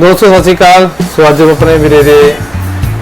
ਦੋਸਤੋ ਸਤਿ ਸ਼੍ਰੀ ਅਕਾਲ। ਸੋ ਅੱਜ ਆਪਣੇ ਵੀਰੇ ਦੇ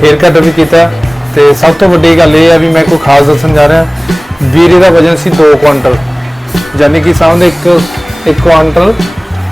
ਹੇਅਰ ਕੱਟ ਵੀ ਕੀਤਾ ਤੇ ਸਭ ਤੋਂ ਵੱਡੀ ਗੱਲ ਇਹ ਆ ਵੀ ਮੈਂ ਕੋਈ ਖਾਸ ਦੱਸਣ ਜਾ ਰਿਹਾ। ਵੀਰੇ ਦਾ ਵਜਨ ਸੀ 2 ਕੁਆਂਟਲ ਯਾਨੀ ਕਿ ਸਮਝਦੇ ਇੱਕ ਇੱਕ ਕੁਆਂਟਲ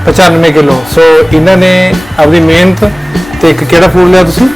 95 ਕਿਲੋ। ਸੋ ਇਹਨਾਂ ਨੇ ਆਪਣੀ ਮਿਹਨਤ ਤੇ ਇੱਕ ਕਿਹੜਾ ਫੂਡ ਲਿਆ ਤੁਸੀਂ?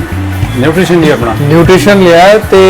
ਨਿਊਟ੍ਰੀਸ਼ਨ ਜੀ ਆਪਣਾ। ਨਿਊਟ੍ਰੀਸ਼ਨ ਲਿਆ ਤੇ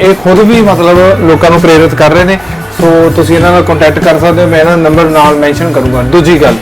ਇਹ ਖੁਦ ਵੀ ਮਤਲਬ ਲੋਕਾਂ ਨੂੰ ਪ੍ਰੇਰਿਤ ਕਰ ਰਹੇ ਨੇ। ਸੋ ਤੁਸੀਂ ਇਹਨਾਂ ਨਾਲ ਕੰਟੈਕਟ ਕਰ ਸਕਦੇ ਹੋ ਮੈਂ ਇਹਨਾਂ ਦਾ ਨੰਬਰ ਨਾਲ ਮੈਂਸ਼ਨ ਕਰੂੰਗਾ। ਦੂਜੀ ਗੱਲ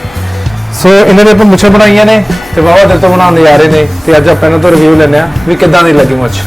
ਸੋ ਇਹਨਾਂ ਨੇ ਆਪਾਂ ਮੁੱਛਾਂ ਬਣਾਈਆਂ ਨੇ ਤੇ ਵਾਵਾ ਦਿਲ ਤੋਂ ਬਣਾਉਣ ਦੇ ਆ ਰਹੇ ਨੇ ਤੇ ਅੱਜ ਆਪਾਂ ਇਹਨਾਂ ਤੋਂ ਰਿਵਿਊ ਲੈਂਦੇ ਆ ਵੀ ਕਿੱਦਾਂ ਦੀ ਲੱਗੀ ਮੁੱਛ।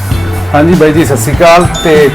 ਹਾਂਜੀ ਬਾਈ ਜੀ ਸਤਿ ਸ਼੍ਰੀ ਅਕਾਲ ਤੇ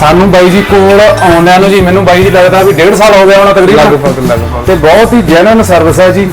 ਸਾਨੂੰ ਬਾਈ ਜੀ ਕੋਲ ਆਉਂਦਿਆਂ ਨੂੰ ਜੀ ਮੈਨੂੰ ਬਾਈ ਜੀ ਲੱਗਦਾ ਵੀ 1.5 ਸਾਲ ਹੋ ਗਿਆ ਹੋਣਾ ਤਕਰੀਬਨ। ਤੇ ਬਹੁਤ ਹੀ ਜੈਨੂਨ ਸਰਵਿਸ ਹੈ ਜੀ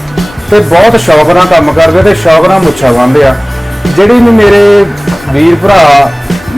ਤੇ ਬਹੁਤ ਸ਼ੌਕ ਨਾਲ ਕੰਮ ਕਰਦੇ ਤੇ ਸ਼ੌਕ ਨਾਲ ਮੁੱਛਾਂ ਬੰਨ੍ਹਦੇ ਆ। ਜਿਹੜੀ ਵੀ ਮੇਰੇ ਵੀਰ ਭਰਾ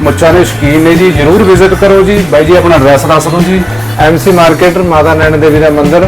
ਮੁੱਛਾਂ ਦੇ ਸ਼ੌਕੀਨ ਨੇ ਜੀ ਜਰੂਰ ਵਿਜ਼ਿਟ ਕਰੋ ਜੀ। ਬਾਈ ਜੀ ਆਪਣਾ ਐਡਰੈਸ ਦੱਸ ਦਿਓ ਜੀ। ਐਮਸੀ ਮਾਰਕੀਟ ਮਾਤਾ ਨੈਣ ਦੇਵੀ ਦਾ ਮੰਦਿਰ।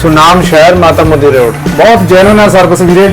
ਸੁਨਾਮ ਸ਼ਹਿਰ ਮਾਤਾ ਮੁੰਦੀ ਰੋਡ। ਬਹੁਤ ਜੈਨੂਨ ਹੈ ਸਰਵਿਸ ਵੀਰੇ